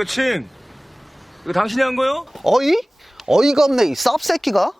이거 칭. 이거 당신이 한 거요? 어이? 어이가 없네 이 쌉새끼가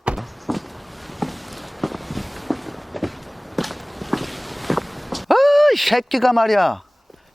아이 새끼가 말이야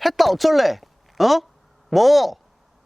했다 어쩔래 어? 뭐?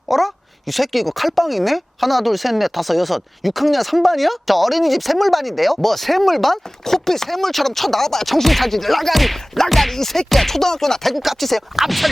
어라? 이 새끼 이거 칼빵이 있네? 하나 둘 셋 넷 다섯 여섯 6학년 3반이야? 저 어린이집 샘물반인데요? 뭐 샘물반? 코피 샘물처럼 쳐나와봐야 정신 차리지 라가리 라가리 이 새끼야 초등학교나 대구 깝치세요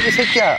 이 새끼야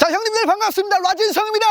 자 형님들 반갑습니다. 라진성입니다.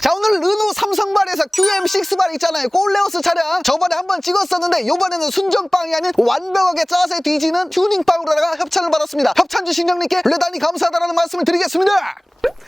자 오늘 르노 삼성발에서 QM6발 있잖아요. 꼴레오스 차량 저번에 한번 찍었었는데 요번에는 순정빵이 아닌 완벽하게 짜세 뒤지는 튜닝빵으로다가 협찬을 받았습니다. 협찬 주 신 형님께 대단히 감사하다는 말씀을 드리겠습니다.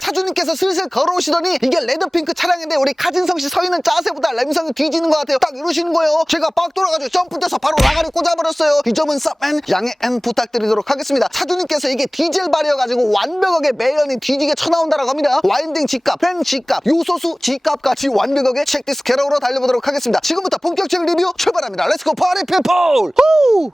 차주님께서 슬슬 걸어오시더니 이게 레드핑크 차량인데 우리 카진성 씨 서 있는 짜세보다 램성이 뒤지는 것 같아요. 딱 이러시는 거예요. 제가 빡 돌아가지고 점프돼서 바로 라가리 꽂아버렸어요. 이 점은 쌉앤 양해 앤 부탁드리도록 하겠습니다. 차주님께서 이게 디젤 발이어가지고 완벽하게 매연이 뒤지게 쳐나온다 합니다 와인딩 G값, 팬 G값, 요소수 G값까지 완벽하게 체크디스 캐러로 달려보도록 하겠습니다 지금부터 본격적인 리뷰 출발합니다 렛츠고 파리 피플 후!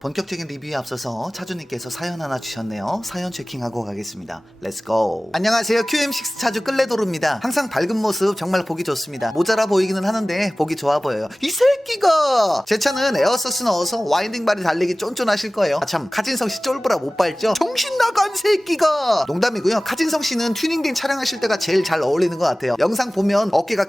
본격적인 리뷰에 앞서서 차주님께서 사연 하나 주셨네요. 사연 체킹하고 가겠습니다. 렛츠고. 안녕하세요. QM6 차주 끌레도루입니다. 항상 밝은 모습 정말 보기 좋습니다. 모자라 보이기는 하는데 보기 좋아 보여요. 이 새끼가! 제 차는 에어서스 넣어서 와인딩 발이 달리기 쫀쫀하실 거예요. 아 참, 카진성 씨 쫄보라 못 밟죠? 정신 나간 새끼가! 농담이고요. 카진성 씨는 튜닝된 차량 하실 때가 제일 잘 어울리는 것 같아요. 영상 보면 어깨가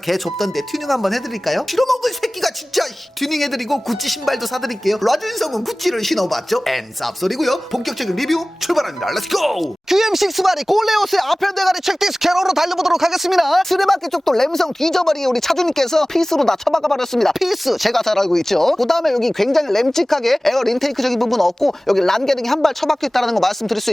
개 좁던데 튜닝 한번 해드릴까요? 빌어먹은 새끼가 진짜 튜닝 해드리고 구찌 신발도 사드릴게요. 라준성은 구찌를 신어봤죠? 앤 쌉소리고요. 본격적인 리뷰 출발합니다. 렛츠고! QM6발이 꼴레오스의 앞에 대가리 체크디스 캐러로 달려보도록 하겠습니다. 스레바퀴 쪽도 램성 뒤져버리게 우리 차주님께서 피스로 다 처박아 버렸습니다. 피스 제가 잘 알고 있죠? 그 다음에 여기 굉장히 램직하게 에어 인테이크적인 부분 없고 여기 란게링이 한발 처박혀 있다는 거 말씀드릴 수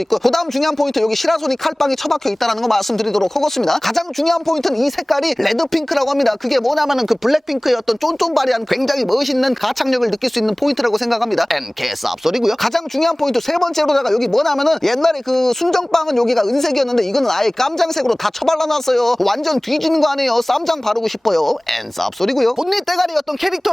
있고 그 다음 중요한 포인트 여기 시라소니 칼빵이 처박혀 있다는 거 말씀드리도록 하겠습니다. 가장 중요한 포인트는 이 색깔이 레드핑크라고 합니다. 그게 뭐냐면은 그 블랙핑크의 어떤 쫀쫀바리한 굉장히 멋있는 가창력을 느낄 수 있는 포인트라고 생각합니다. NK 쌉소리고요. 가장 중요한 포인트 세 번째로다가 여기 뭐냐면은 옛날에 그 순정 빵은 여기가 은색이었는데 이거는 아예 깜장색으로 다 처발라놨어요. 완전 뒤지는 거 아니에요. 쌈장 바르고 싶어요. N 쌉소리고요. 본닛 대가리 어떤 캐릭터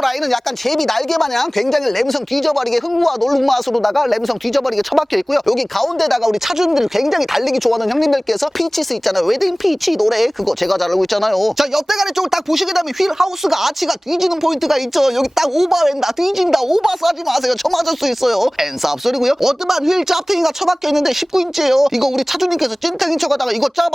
라인은 약간 제비 날개 마냥 굉장히 램성 뒤져버리게 흥부와 놀맛으로다가 램성 뒤져버리게 처박혀 있고요. 여기 가운데다가 우리 차주님들이 굉장히 달리기 좋아하는 형님들께서 피치스 있잖아요. 웨딩 피치 노래 그거 제가 잘 알고 있잖아요. 자 옆대가리 쪽을 딱 보시게 되면 휠 하우스가 아치가 뒤지는 포인트가 있죠. 여기 딱 오버랜다. 뒤진다. 오버 싸지 마세요. 저 맞을 수 있어요. N 쌉소리고요. 어드반 휠 짭탱이가 처박혀 있는데 19인치예요 이거 우리 차주님께서 찐탱인 척하다가 이거 짭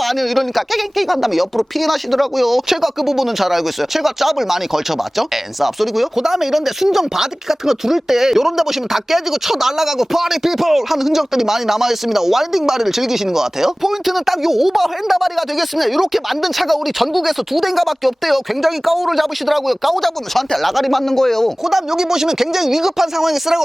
아니에요. 이러니까 깨갱깨갱 한 다음에 옆으로 피해나시더라고요. 제가 그 부분은 잘 알고 있어요. 제가 짭을 많이 걸쳐봤죠? 엔싸 앞소리고요. 그 다음에 이런데 순정 바디키 같은 거 두를 때 요런 데 보시면 다 깨지고 쳐 날아가고 파리 피플 한 흔적들이 많이 남아있습니다. 와인딩 바리를 즐기시는 것 같아요. 포인트는 딱 요 오버 핸다바리가 되겠습니다. 이렇게 만든 차가 우리 전국에서 두 대인가 밖에 없대요. 굉장히 까오를 잡으시더라고요. 까오 잡으면 저한테 라가리 맞는 거예요. 그 다음 여기 보시면 굉장히 위급한 상황에 쓰라고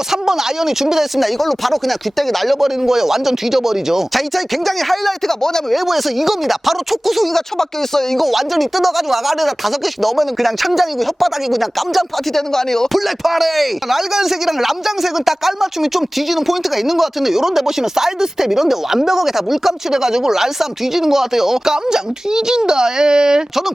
3번 아이언이 준비되어 있습니다. 이걸로 바로 그냥 귀때기 날려버리는 거예요. 완전 뒤져버리죠. 자 이 차의 굉장히 하이라이트가 뭐냐면 외부에서 이겁니다. 바로 촉구송이가 처박혀 있어요. 이거 완전히 뜯어가지고 아가리에다 다섯 개씩 넣으면 그냥 천장이고 혓바닥이고 그냥 깜장 파티 되는 거 아니에요? 블랙 파레 날간색이랑 람장색은 딱 깔맞춤이 좀 뒤지는 포인트가 있는 것 같은데 요런 데 보시면 사이드 스텝 이런 데 완벽하게 다 물감칠해가지고 랄쌈 뒤지는 것 같아요. 깜장 뒤진다 에 저는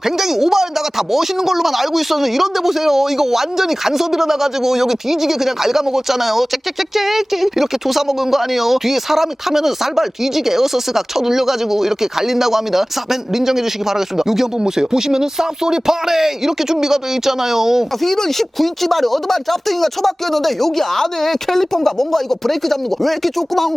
굉장히 오버핸다가 다 멋있는 걸로만 알고 있었는데 이런 데 보세요. 이거 완전히 간섭 일어나가지고 여기 뒤지게 그냥 갉아먹었잖아요. 짹짹짹짹짹! 이렇게 조사 먹은 거 아니에요? 뒤에 사람이 타면은 살발 뒤지게 에어서스가 쳐 눌려가지고 이렇게 갈린다고 합니다. 쌉엔 린정해 주시기 바라겠습니다. 여기 한번 보세요. 보시면은 쌉소리 파레 이렇게 준비가 되어 있잖아요. 아, 휠은 19인치 발에 어드반 짭등이가 처박혀있는데 여기 안에 캘리퍼인가 뭔가 이거 브레이크 잡는 거 왜 이렇게 조그만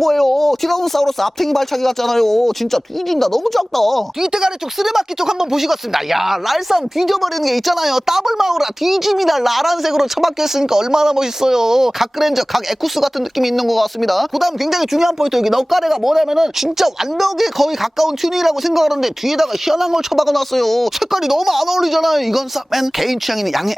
거예요? 티라노사우루스 앞탱이 발차기 같잖아요. 진짜 뒤진다. 너무 작다. 뒤태가리 쪽 쓰레바퀴 쪽 한번 보시겠습니다. 야 랄쌈 뒤져버리는 게 있잖아요. 더블마우라 뒤집이다. 라란색으로 처박혀 있으니까 얼마나 멋있어요. 각 그랜저 각 에쿠스 같은 느낌이 있는 것 같습니다. 그 다음 굉장히 중요한 포인트 여기 넉가래가 뭐냐면은 진짜 완벽에 거의 가까운 튜닝이라고 생각하는데 뒤에다가 희한한 걸 처박아 놨어요. 색깔이 너무 안 어울리잖아요. 이건 쌉맨 개인 취향이니 양해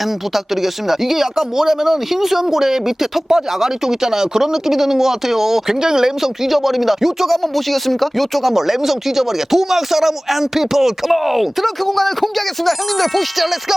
앤 부탁드리겠습니다. 이게 약간 뭐냐면은 흰 수염고래 밑에 턱바지 아가리 쪽 있잖아요. 그런 느낌이 드는 것 같아요. 굉장히 램성 뒤져버립니다. 요쪽 한번 보시겠습니까? 요쪽 한번 램성 뒤져버리게. 도막 사람 앤 피플 컴온 트렁크 공간을 공개하겠습니다. 형님들 보시죠. 렛츠고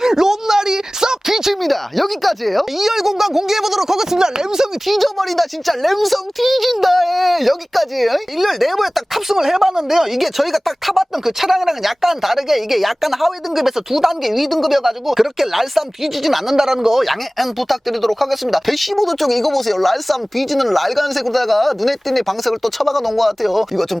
롬날이 썩 뒤집니다. 여기까지예요. 2열 공간 공개해보도록 하겠습니다. 램성이 뒤져버린다. 진짜 램성 뒤진다 에. 여기까지예요. 1, 일렬 내부에 딱 탑승을 해봤는데요. 이게 저희가 딱 타봤던 그 차량이랑은 약간 다르게 이게 약간 하위 등급에서 두 단계 위 등급이어가지고 그렇게 랄쌈 뒤지진 않는다라는 거 양해 앤 부탁드리도록 하겠습니다. 대시보드 쪽에 이거 보세요. 랄쌈 뒤지는 랄간색으로다가 눈에 띄는 방석을 또 쳐박아 놓은 것 같아요. 이거 좀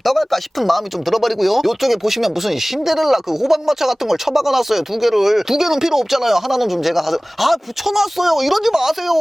떠갈까 싶은 마음이 좀 들어버리고요. 이쪽에 보시면 무슨 신데렐라 그 호박마차 같은 걸 쳐박아 놨어요. 두 개를. 두 개는 필요 없잖아요. 하나는 좀 제가 가서 아 붙여놨어요. 이러지 마세요.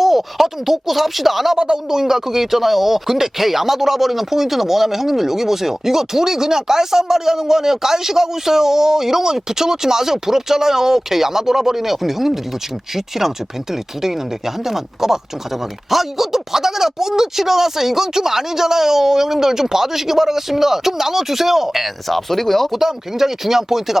아 좀 돕고 삽시다. 아나바다 운동인가 그게 있잖아요. 근데 걔 야마 돌아 버리는 포인트는 뭐냐면 형님들 여기 보세요. 이거 둘이 그냥 깔쌈발이 하는 거 아니에요. 깔식하고 있어요. 이런 거 붙여놓지 마세요. 부럽잖아요. 걔 야마 돌아 버리네요. 근데 형님들 이거 지금 GT랑 저 벤틀리 두 대 있는데 야 한 대만 꺼봐 좀 가져가게. 아 이것도 바닥에다 본드 칠해놨어요. 이건 좀 아니잖아요. 형님들 좀 봐주시기 바라겠습니다. 좀 나눠주세요. 엔삽 소리고요. 그 다음 굉장히 중요한 포인트가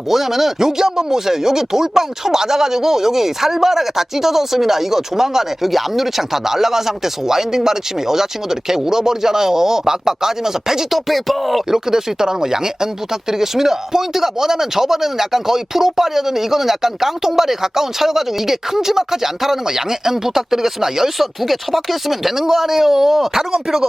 뭐냐면은 여기 한번 보세요. 여기 돌빵 쳐 맞아가지고 여기 살벌하게 다 찢어졌습니다. 이거 조만간에 여기 앞유리창 다 날라간 상태에서 와인딩 바리 치면 여자친구들이 개 울어버리잖아요. 막박 까지면서 베지터 페이퍼 이렇게 될 수 있다는 거 양해 은 부탁드리겠습니다. 포인트가 뭐냐면 저번에는 약간 거의 프로발이었는데 이거는 약간 깡통발에 가까운 차여가지고 이게 큼지막하지 않다라는 거 양해 은 부탁드리겠습니다. 열선 두 개 처박혀 있으면 되는 거 아니에요. 다른 건 필요가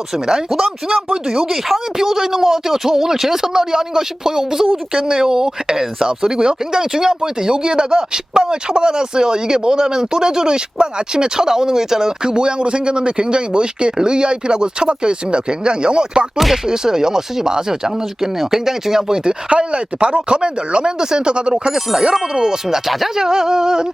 없습니다. 그 다음 중요한 포인트 여기 향이 피워져 있는 것 같아요. 저 오늘 제삿날이 아닌가 싶어요. 무서워 죽겠네요. 엔삽 소리고요. 굉장히 중요한 포인트 여기에다가 식빵을 처박아 놨어요. 이게 뭐냐면 또레주르 식빵 아침에 쳐 나오는 거 있잖아요. 그 모양으로 생겼는데 굉장히 멋있게 르이아이피라고 처박혀 있습니다. 굉장히 영어 빡써 있어요. 영어 쓰지 마세요. 짱나 죽겠네요. 굉장히 중요한 포인트 하이라이트 바로 커맨드 러맨드 센터 가도록 하겠습니다. 열어보도록 하겠습니다. 짜자잔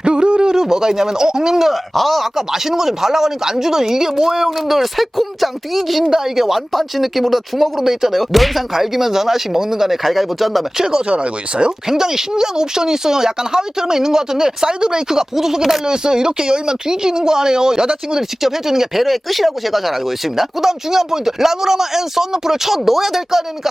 루루루루 뭐가 있냐면 어 형님들 아 아까 맛있는 거 좀 발라가니까 안 주더니 이게 뭐예요 형님들 새콤짱 뒤진다 이게 완판치 느낌으로 주먹으로 돼 있잖아요. 면상 갈기면서 하나씩 먹는 간에 갈갈보 짠 다음에 최고 잘 알고 있어요. 굉장히 신기한 옵션이 있어요. 약간 하위 틀만 있는 것 같은데 사이드 브레이크가 보조석에 달려있어요. 이렇게 열면 뒤지는 거 아니에요. 여자친구들이 직접 해주는 게 배려의 끝이라고 제가 잘 알고 있습니다. 그 다음 중요한 포인트 라노라마 N 썬루프를 쳐 넣어야 될 거 아닙니까?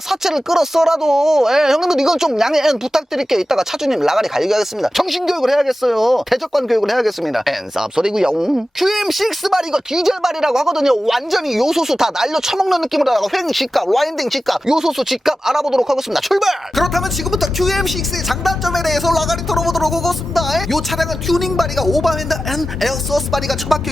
사채를 끌었어라도 예, 형님들 이건 좀 양해 N 부탁드릴게요. 이따가 차주님 라가리 갈기 하겠습니다. 정신교육을 해야겠어요. 대적관 교육을 해야겠습니다. N 쌉 소리고요. QM6발 이거 디젤발이라고 하거든요. 완전히 요소수 다 날려 처먹는 느낌으로다가 횡 집값, 와인딩 집값, 요소수 집값 알아보도록 하겠습니다. 출발! 그렇다면 지금부터 QM6의 장단점에 대해서 라가리 털어보도록 하겠습니다. 이 차량은 튜닝 바리가 오버핸드 앤 에어소스 바리가 처박혀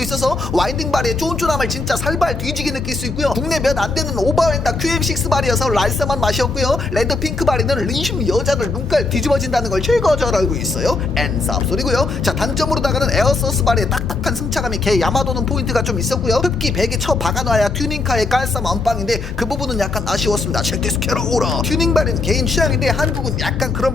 있어서 와인딩 바리의 쫀쫀함을 진짜 살발 뒤지게 느낄 수 있고요. 국내 몇 안 되는 오버핸드 QM6 바리여서 랄쌈한 맛이었고요. 레드 핑크 바리는 리슘 여자들 눈깔 뒤집어진다는 걸 제가 잘 알고 있어요. 앤쌉 소리고요. 자 단점으로다가는 에어소스 바리의 딱딱한 승차감이 개 야마도는 포인트가 좀 있었고요. 흡기 베개 쳐 박아놔야 튜닝카의 깔쌈 언빵인데 그 부분은 약간 아쉬웠습니다. 체크디스 캐러오라. 튜닝 바리는 개인 취향인데 한국은 약간 그런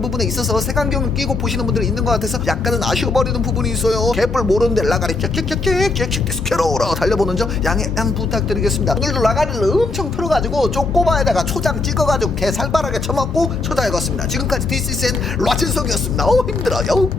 부분에 있어서 색안경을 끼고 보시는 분들이 있는 것 같아서 약간은 아쉬워버리는 부분이 있어요. 개뿔 모르는데 라가리 짹짹짹짹 짹짹디스 캐러오라 달려보는 점 양해 양 부탁드리겠습니다. 오늘도 라가리를 엄청 틀어가지고 쪼 꼬바에다가 초장 찍어가지고 개 살벌하게 처먹고 초장해갔습니다. 지금까지 디스센 라진석이었습니다. 어 힘들어요.